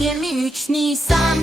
23 Nisan.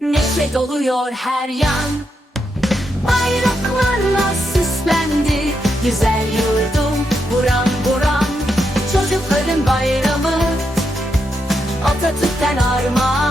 Neşe doluyor her yan. Bayraklarla süslendi. Güzel yurdum buram buram. Çocukların bayramı. Atatürk'ten armağan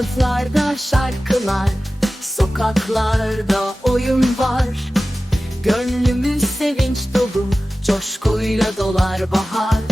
Sınıflarda şarkılar, sokaklarda oyun var. Gönlümüz sevinç dolu, coşkuyla dolar bahar.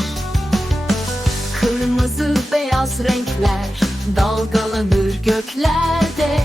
Kırmızı beyaz renkler dalgalanır göklerde.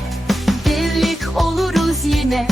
Birlik oluruz yine,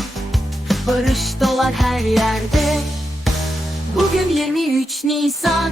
barış dolar her yerde. Bugün 23 Nisan,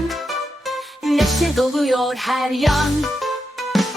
neşe doluyor her yan.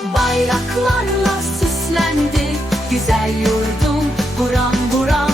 Bayraklarla süslendi güzel yurdum buram buram.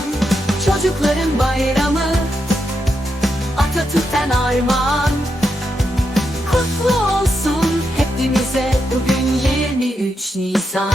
Çocukların bayramı Atatürk'ten armağan. Kutlu olsun hepimize bugün 23 Nisan.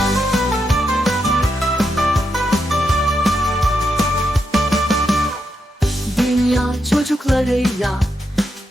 Dünya çocuklarıyla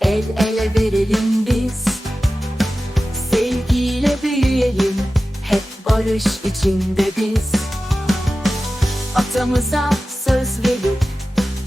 el ele verelim biz barış içinde biz. Atamıza söz verip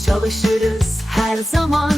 Çalışırız her zaman.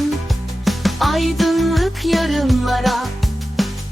Aydınlık yarınlara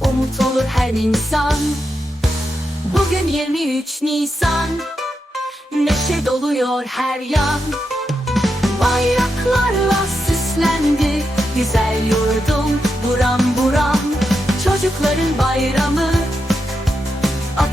Umut olur her insan. Bugün 23 Nisan Neşe doluyor her yan. Bayraklarla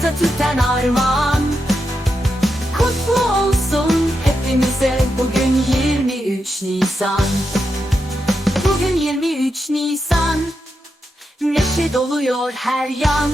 Atatürk'ten armağan. Kutlu olsun hepimize bugün 23 Nisan. Bugün 23 Nisan. Neşe doluyor her yan.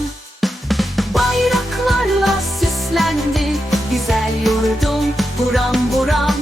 Bayraklarla süslendi Güzel yurdum buram buram.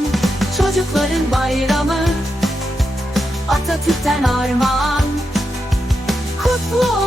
Çocukların bayramı Atatürk'ten armağan. Kutlu olsun